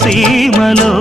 సీమలో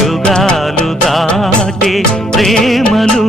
యుగాలు దాటే ప్రేమలు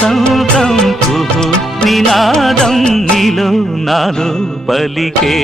సంతం కుహు నినాదం నీలో నాలో పలికే.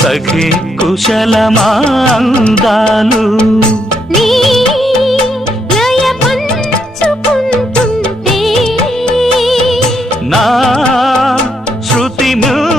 సఖే కుశలమా అందాలు